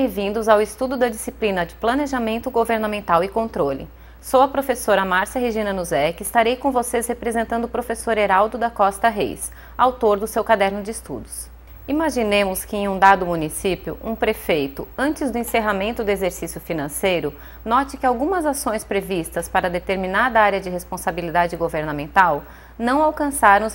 Bem-vindos ao estudo da disciplina de Planejamento Governamental e Controle. Sou a professora Márcia Regina Nuzek e estarei com vocês representando o professor Heraldo da Costa Reis, autor do seu caderno de estudos. Imaginemos que em um dado município, um prefeito, antes do encerramento do exercício financeiro, note que algumas ações previstas para determinada área de responsabilidade governamental não alcançaram os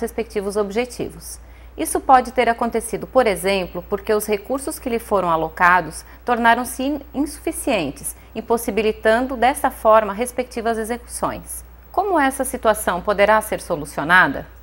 respectivos objetivos. Isso pode ter acontecido, por exemplo, porque os recursos que lhe foram alocados tornaram-se insuficientes, impossibilitando dessa forma respectivas execuções. Como essa situação poderá ser solucionada?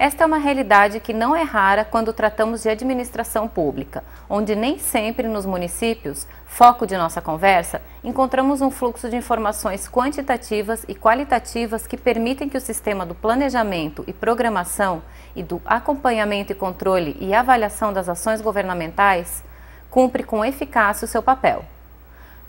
Esta é uma realidade que não é rara quando tratamos de administração pública, onde nem sempre nos municípios, foco de nossa conversa, encontramos um fluxo de informações quantitativas e qualitativas que permitem que o sistema do planejamento e programação e do acompanhamento e controle e avaliação das ações governamentais cumpre com eficácia o seu papel.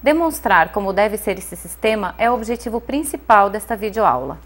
Demonstrar como deve ser esse sistema é o objetivo principal desta videoaula.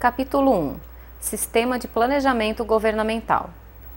Capítulo 1 Sistema de Planejamento Governamental.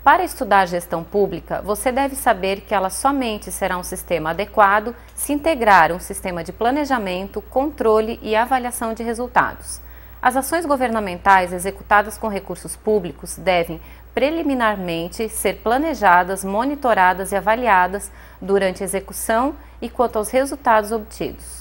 Para estudar gestão pública, você deve saber que ela somente será um sistema adequado se integrar um sistema de planejamento, controle e avaliação de resultados. As ações governamentais executadas com recursos públicos devem, preliminarmente, ser planejadas, monitoradas e avaliadas durante a execução e quanto aos resultados obtidos.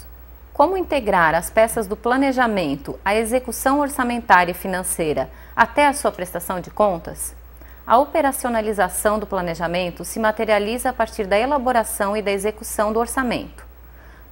Como integrar as peças do planejamento, a execução orçamentária e financeira até a sua prestação de contas? A operacionalização do planejamento se materializa a partir da elaboração e da execução do orçamento.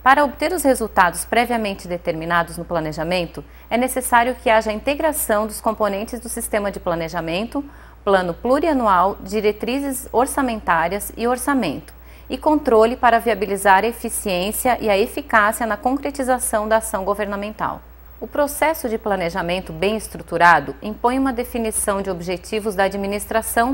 Para obter os resultados previamente determinados no planejamento, é necessário que haja integração dos componentes do sistema de planejamento, plano plurianual, diretrizes orçamentárias e orçamento, e controle para viabilizar a eficiência e a eficácia na concretização da ação governamental. O processo de planejamento bem estruturado impõe uma definição de objetivos da administração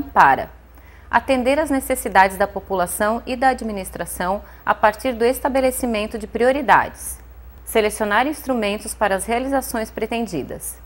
para atender às necessidades da população e da administração a partir do estabelecimento de prioridades, selecionar instrumentos para as realizações pretendidas,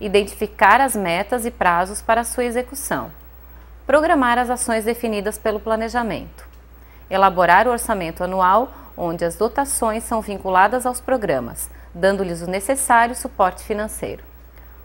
identificar as metas e prazos para sua execução, programar as ações definidas pelo planejamento elaborar o orçamento anual, onde as dotações são vinculadas aos programas, dando-lhes o necessário suporte financeiro.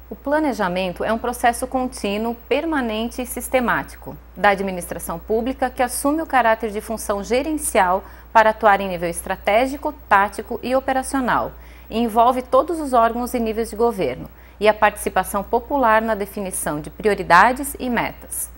O planejamento é um processo contínuo, permanente e sistemático da administração pública que assume o caráter de função gerencial para atuar em nível estratégico, tático e operacional, e envolve todos os órgãos e níveis de governo, e a participação popular na definição de prioridades e metas.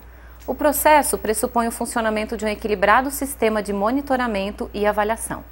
O processo pressupõe o funcionamento de um equilibrado sistema de monitoramento e avaliação.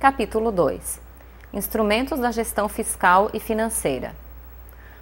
Capítulo 2 Instrumentos da gestão fiscal e financeira.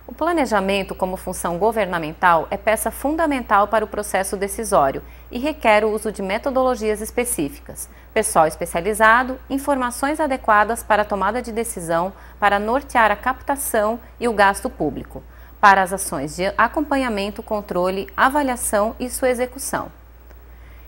O planejamento, como função governamental, é peça fundamental para o processo decisório e requer o uso de metodologias específicas, pessoal especializado, informações adequadas para a tomada de decisão para nortear a captação e o gasto público para as ações de acompanhamento, controle, avaliação e sua execução.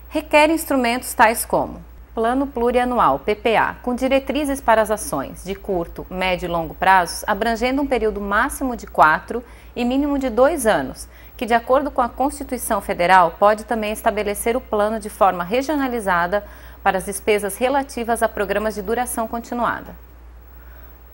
Requer instrumentos tais como Plano Plurianual, PPA, com diretrizes para as ações de curto, médio e longo prazos, abrangendo um período máximo de quatro e mínimo de dois anos, que, de acordo com a Constituição Federal, pode também estabelecer o plano de forma regionalizada para as despesas relativas a programas de duração continuada.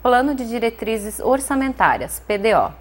Plano de Diretrizes Orçamentárias, PDO,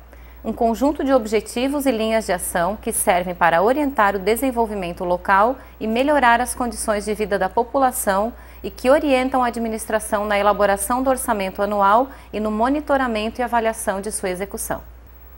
um conjunto de objetivos e linhas de ação que servem para orientar o desenvolvimento local e melhorar as condições de vida da população e que orientam a administração na elaboração do orçamento anual e no monitoramento e avaliação de sua execução.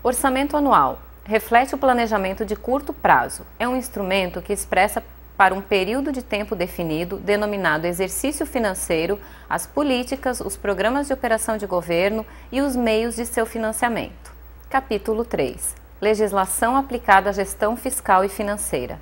Orçamento anual reflete o planejamento de curto prazo. É um instrumento que expressa para um período de tempo definido, denominado exercício financeiro, as políticas, os programas de operação de governo e os meios de seu financiamento. Capítulo 3 Legislação aplicada à gestão fiscal e financeira.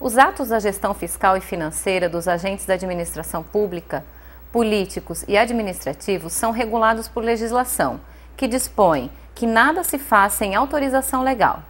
Os atos da gestão fiscal e financeira dos agentes da administração pública, políticos e administrativos são regulados por legislação, que dispõe que nada se faça sem autorização legal.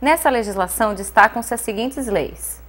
Nessa legislação destacam-se as seguintes leis: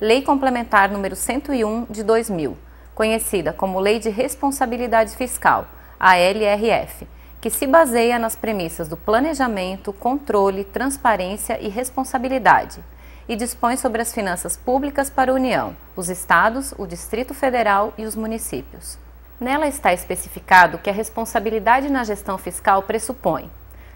Lei Complementar número 101 de 2000, conhecida como Lei de Responsabilidade Fiscal, a LRF que se baseia nas premissas do planejamento, controle, transparência e responsabilidade, e dispõe sobre as finanças públicas para a União, os estados, o Distrito Federal e os municípios. Nela está especificado que a responsabilidade na gestão fiscal pressupõe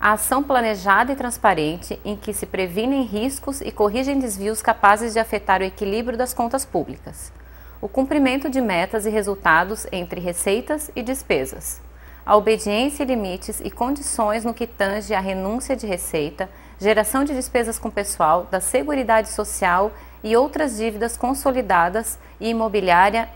a ação planejada e transparente em que se previnem riscos e corrigem desvios capazes de afetar o equilíbrio das contas públicas, o cumprimento de metas e resultados entre receitas e despesas, a obediência e limites e condições no que tange à renúncia de receita, geração de despesas com pessoal, da Seguridade Social e outras dívidas consolidadas e imobiliária,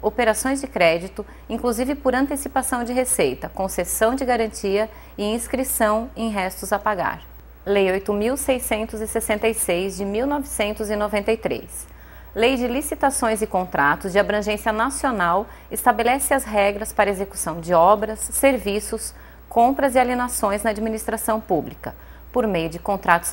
operações de crédito, inclusive por antecipação de receita, concessão de garantia e inscrição em restos a pagar. Lei 8666 de 1993. Lei de Licitações e Contratos de abrangência nacional estabelece as regras para execução de obras, serviços, compras e alienações na administração pública, por meio de contratos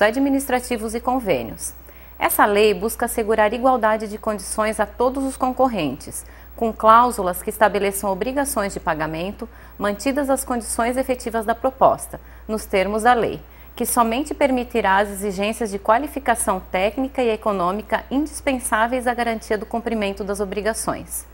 administrativos e convênios. Essa lei busca assegurar igualdade de condições a todos os concorrentes, com cláusulas que estabeleçam obrigações de pagamento, mantidas as condições efetivas da proposta, nos termos da lei que somente permitirá as exigências de qualificação técnica e econômica indispensáveis à garantia do cumprimento das obrigações.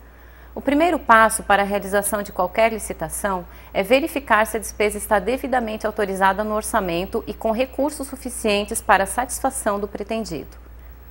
O primeiro passo para a realização de qualquer licitação é verificar se a despesa está devidamente autorizada no orçamento e com recursos suficientes para a satisfação do pretendido.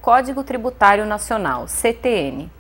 Código Tributário Nacional, CTN.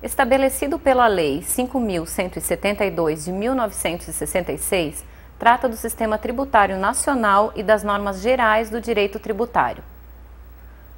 Estabelecido pela Lei 5.172 de 1966, trata do sistema tributário nacional e das normas gerais do direito tributário.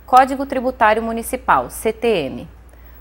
Código Tributário Municipal, CTM.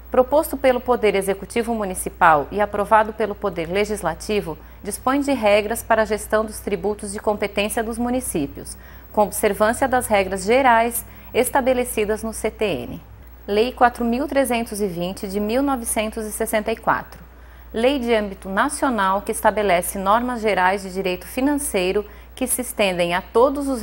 Proposto pelo Poder Executivo Municipal e aprovado pelo Poder Legislativo, dispõe de regras para a gestão dos tributos de competência dos municípios, com observância das regras gerais estabelecidas no CTN. Lei 4.320 de 1964 lei de âmbito nacional que estabelece normas gerais de direito financeiro que se estendem a todos os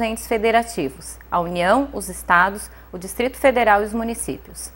entes federativos, a União, os estados, o Distrito Federal e os municípios.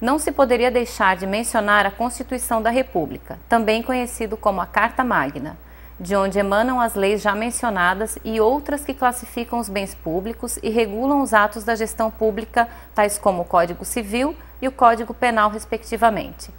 Não se poderia deixar de mencionar a Constituição da República, também conhecido como a Carta Magna, de onde emanam as leis já mencionadas e outras que classificam os bens públicos e regulam os atos da gestão pública, tais como o Código Civil e o Código Penal, respectivamente.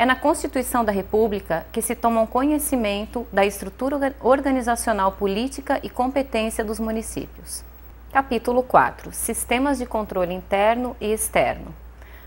É na Constituição da República que se tomam conhecimento da estrutura organizacional política e competência dos municípios. Capítulo 4 Sistemas de controle interno e externo.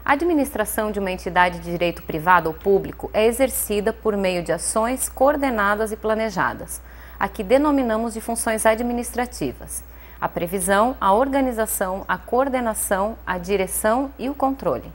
A administração de uma entidade de direito privado ou público é exercida por meio de ações coordenadas e planejadas, a que denominamos de funções administrativas: a previsão, a organização, a coordenação, a direção e o controle.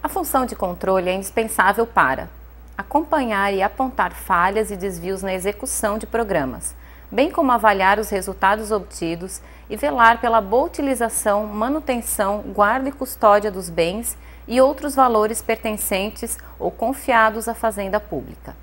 A função de controle é indispensável para acompanhar e apontar falhas e desvios na execução de programas, bem como avaliar os resultados obtidos e velar pela boa utilização, manutenção, guarda e custódia dos bens e outros valores pertencentes ou confiados à fazenda pública.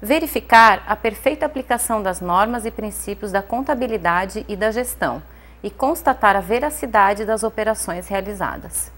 Verificar a perfeita aplicação das normas e princípios da contabilidade e da gestão e constatar a veracidade das operações realizadas.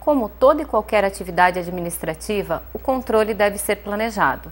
Como toda e qualquer atividade administrativa, o controle deve ser planejado.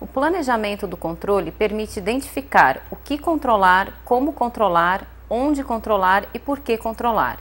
O planejamento do controle permite identificar o que controlar, como controlar, onde controlar e por que controlar.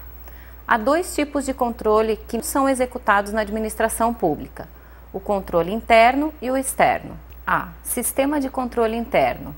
Há dois tipos de controle que são executados na administração pública: o controle interno e o externo. A. Sistema de controle interno.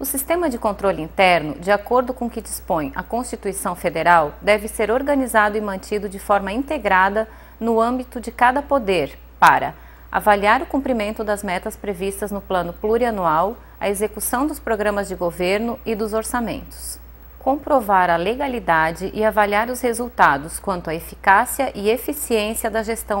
O sistema de controle interno, de acordo com o que dispõe a Constituição Federal, deve ser organizado e mantido de forma integrada no âmbito de cada poder para avaliar o cumprimento das metas previstas no plano plurianual, a execução dos programas de governo e dos orçamentos. Comprovar a legalidade e avaliar os resultados quanto à eficácia e eficiência da gestão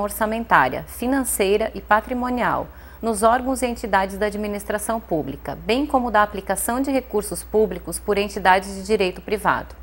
orçamentária, financeira e patrimonial nos órgãos e entidades da administração pública, bem como da aplicação de recursos públicos por entidades de direito privado.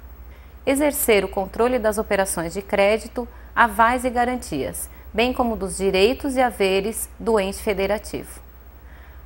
Exercer o controle das operações de crédito, avais e garantias, bem como dos direitos e haveres do ente federativo.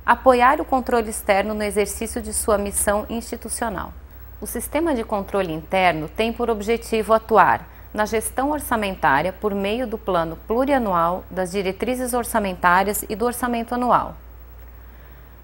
Apoiar o controle externo no exercício de sua missão institucional. O sistema de controle interno tem por objetivo atuar na gestão orçamentária por meio do plano plurianual, das diretrizes orçamentárias e do orçamento anual.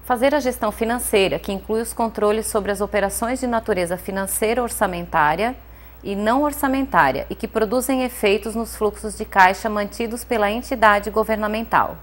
Fazer a gestão financeira, que inclui os controles sobre as operações de natureza financeira orçamentária e não orçamentária e que produzem efeitos nos fluxos de caixa mantidos pela entidade governamental.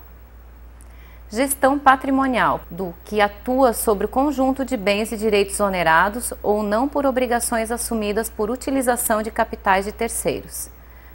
Gestão patrimonial, do que atua sobre o conjunto de bens e direitos onerados ou não por obrigações assumidas por utilização de capitais de terceiros.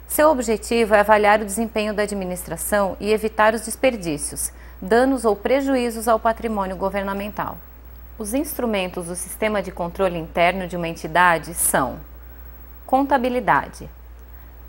Seu objetivo é avaliar o desempenho da administração e evitar os desperdícios, danos ou prejuízos ao patrimônio governamental. Os instrumentos do sistema de controle interno de uma entidade são contabilidade.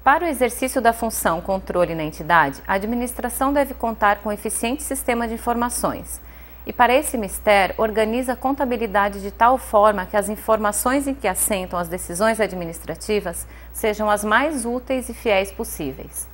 Para o exercício da função controle na entidade, a administração deve contar com um eficiente sistema de informações e, para esse mistério, organiza a contabilidade de tal forma que as informações em que assentam as decisões administrativas sejam as mais úteis e fiéis possíveis.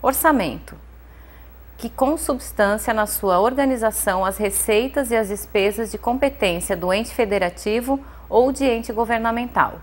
Orçamento que consubstância na sua organização as receitas e as despesas de competência do ente federativo ou de ente governamental.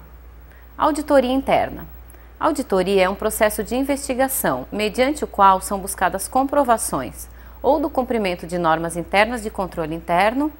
Auditoria interna. Auditoria é um processo de investigação, mediante o qual são buscadas comprovações ou do cumprimento de normas internas de controle interno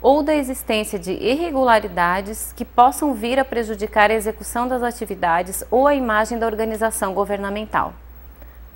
ou da existência de irregularidades que possam vir a prejudicar a execução das atividades ou a imagem da organização governamental.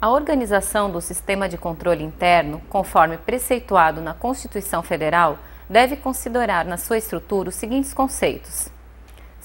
A organização do sistema de controle interno, conforme preceituado na Constituição Federal, deve considerar na sua estrutura os seguintes conceitos: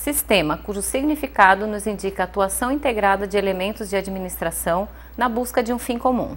sistema cujo significado nos indica a atuação integrada de elementos de administração na busca de um fim comum.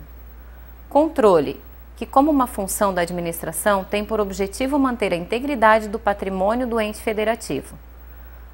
Controle, que, como uma função da administração, tem por objetivo manter a integridade do patrimônio do ente federativo.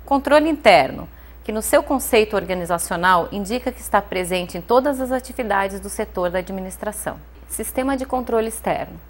Controle interno que no seu conceito organizacional indica que está presente em todas as atividades do setor da administração. Sistema de controle externo.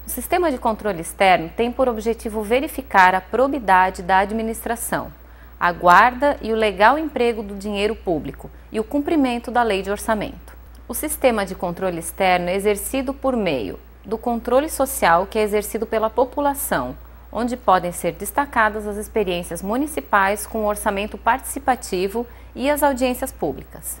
O sistema de controle externo tem por objetivo verificar a probidade da administração, a guarda e o legal emprego do dinheiro público e o cumprimento da lei de orçamento. O sistema de controle externo é exercido por meio do controle social que é exercido pela população, onde podem ser destacadas as experiências municipais com orçamento participativo e as audiências públicas.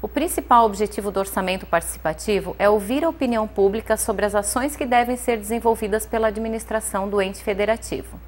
O principal objetivo do orçamento participativo é ouvir a opinião pública sobre as ações que devem ser desenvolvidas pela administração do ente federativo.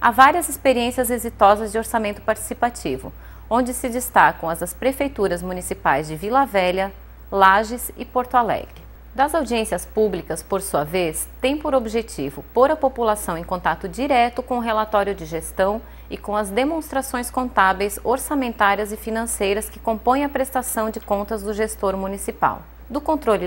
Há várias experiências exitosas de orçamento participativo, onde se destacam as das prefeituras municipais de Vila Velha, Lages e Porto Alegre das audiências públicas, por sua vez, tem por objetivo pôr a população em contato direto com o relatório de gestão e com as demonstrações contábeis, orçamentárias e financeiras que compõem a prestação de contas do gestor municipal. Do controle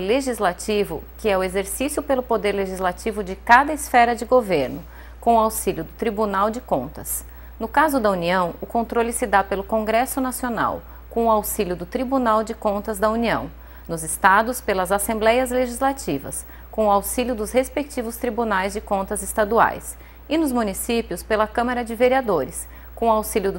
legislativo, que é o exercício pelo Poder Legislativo de cada esfera de governo, com o auxílio do Tribunal de Contas. No caso da União, o controle se dá pelo Congresso Nacional, com o auxílio do Tribunal de Contas da União nos estados pelas assembleias legislativas, com o auxílio dos respectivos tribunais de contas estaduais, e nos municípios pela Câmara de Vereadores, com o auxílio do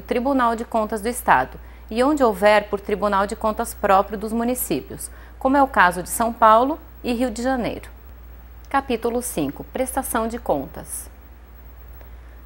Tribunal de Contas do Estado, e onde houver por Tribunal de Contas próprio dos municípios, como é o caso de São Paulo e Rio de Janeiro. Capítulo 5 Prestação de Contas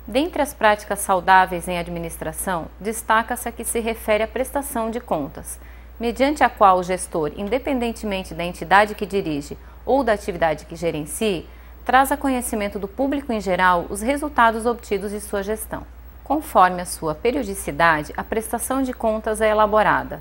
Dentre as práticas saudáveis em administração, destaca-se a que se refere à prestação de contas, mediante a qual o gestor, independentemente da entidade que dirige ou da atividade que gerencie, traz a conhecimento do público em geral os resultados obtidos de sua gestão. Conforme a sua periodicidade, a prestação de contas é elaborada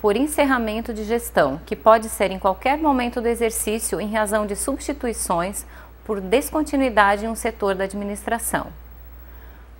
por encerramento de gestão, que pode ser em qualquer momento do exercício em razão de substituições por descontinuidade em um setor da administração.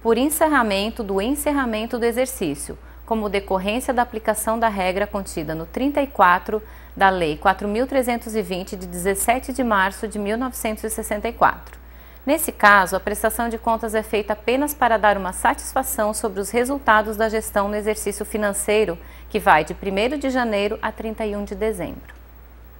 Por encerramento do encerramento do exercício, como decorrência da aplicação da regra contida no 34 da Lei 4.320, de 17 de março de 1964. Nesse caso, a prestação de contas é feita apenas para dar uma satisfação sobre os resultados da gestão no exercício financeiro, que vai de 1 de janeiro a 31 de dezembro.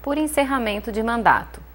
Por encerramento de mandato.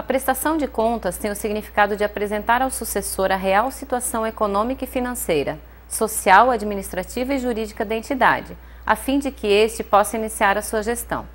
A prestação de contas tem o significado de apresentar ao sucessor a real situação econômica e financeira, social, administrativa e jurídica da entidade, a fim de que este possa iniciar a sua gestão.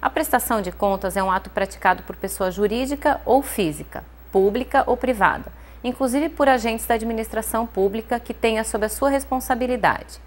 A prestação de contas é um ato praticado por pessoa jurídica ou física, pública ou privada, inclusive por agentes da administração pública que tenha sob a sua responsabilidade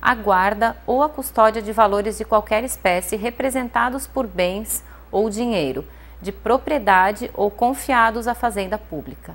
a guarda ou a custódia de valores de qualquer espécie representados por bens ou dinheiro, de propriedade ou confiados à fazenda pública.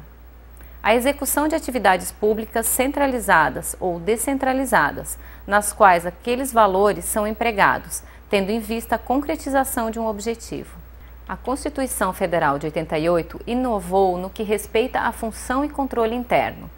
a execução de atividades públicas centralizadas ou descentralizadas, nas quais aqueles valores são empregados, tendo em vista a concretização de um objetivo. A Constituição Federal de 88 inovou no que respeita à função e controle interno,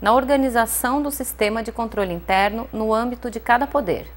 na organização do sistema de controle interno no âmbito de cada poder.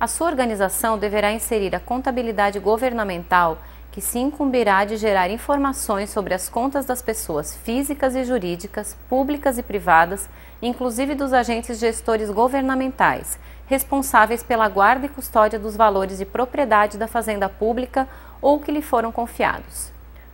A sua organização deverá inserir a contabilidade governamental que se incumbirá de gerar informações sobre as contas das pessoas físicas e jurídicas, públicas e privadas, inclusive dos agentes gestores governamentais, responsáveis pela guarda e custódia dos valores de propriedade da fazenda pública ou que lhe foram confiados.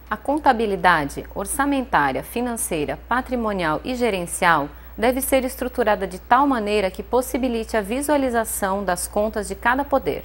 A contabilidade orçamentária, financeira, patrimonial e gerencial deve ser estruturada de tal maneira que possibilite a visualização das contas de cada poder.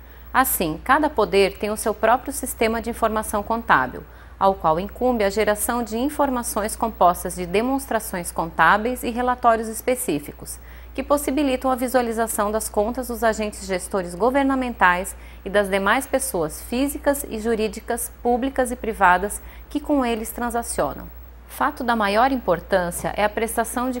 Assim, cada poder tem o seu próprio sistema de informação contábil, ao qual incumbe a geração de informações compostas de demonstrações contábeis e relatórios específicos, que possibilitam a visualização das contas dos agentes gestores governamentais e das demais pessoas físicas e jurídicas, públicas e privadas que com eles transacionam. Fato da maior importância é a prestação de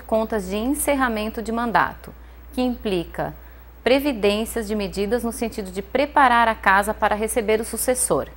contas de encerramento de mandato, que implica previdências de medidas no sentido de preparar a casa para receber o sucessor.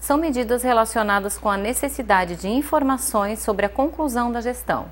São medidas relacionadas com a necessidade de informações sobre a conclusão da gestão.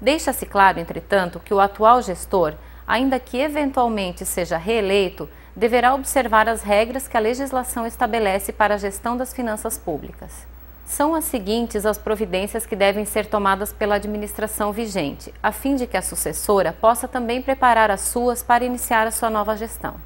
Deixa-se claro, entretanto, que o atual gestor, ainda que eventualmente seja reeleito, deverá observar as regras que a legislação estabelece para a gestão das finanças públicas. São as seguintes as providências que devem ser tomadas pela administração vigente, a fim de que a sucessora possa também preparar as suas para iniciar a sua nova gestão.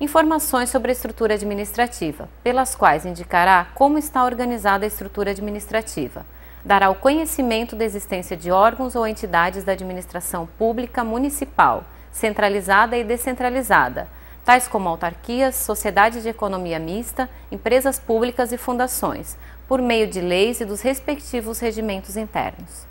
Informações sobre a estrutura administrativa, pelas quais indicará como está organizada a estrutura administrativa. Dará o conhecimento da existência de órgãos ou entidades da administração pública municipal, centralizada e descentralizada, tais como autarquias, sociedades de economia mista, empresas públicas e fundações, por meio de leis e dos respectivos regimentos internos.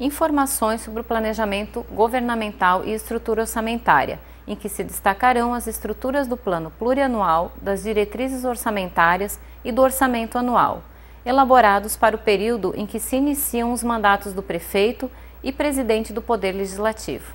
Informações sobre o planejamento governamental e estrutura orçamentária, em que se destacarão as estruturas do plano plurianual, das diretrizes orçamentárias e do orçamento anual, elaborados para o período em que se iniciam os mandatos do prefeito e presidente do Poder Legislativo.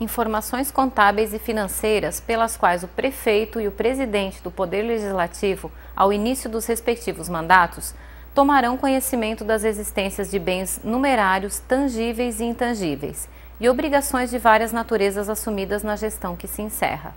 Informações contábeis e financeiras pelas quais o prefeito e o presidente do Poder Legislativo, ao início dos respectivos mandatos, tomarão conhecimento das existências de bens numerários tangíveis e intangíveis e obrigações de várias naturezas assumidas na gestão que se encerra.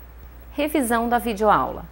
Revisão da videoaula.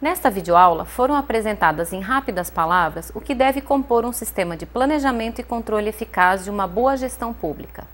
Nesta videoaula foram apresentadas em rápidas palavras o que deve compor um sistema de planejamento e controle eficaz de uma boa gestão pública.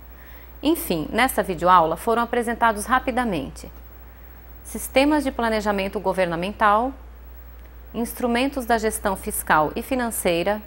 Enfim, nesta videoaula foram apresentados rapidamente sistemas de planejamento governamental, instrumentos da gestão fiscal e financeira,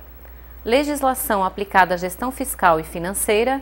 legislação aplicada à gestão fiscal e financeira,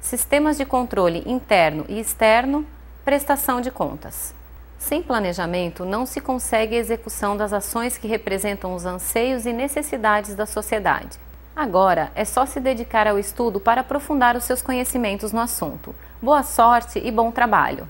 sistemas de controle interno e externo, prestação de contas. Sem planejamento, não se consegue a execução das ações que representam os anseios e necessidades da sociedade. Agora é só se dedicar ao estudo para aprofundar os seus conhecimentos no assunto. Boa sorte e bom trabalho!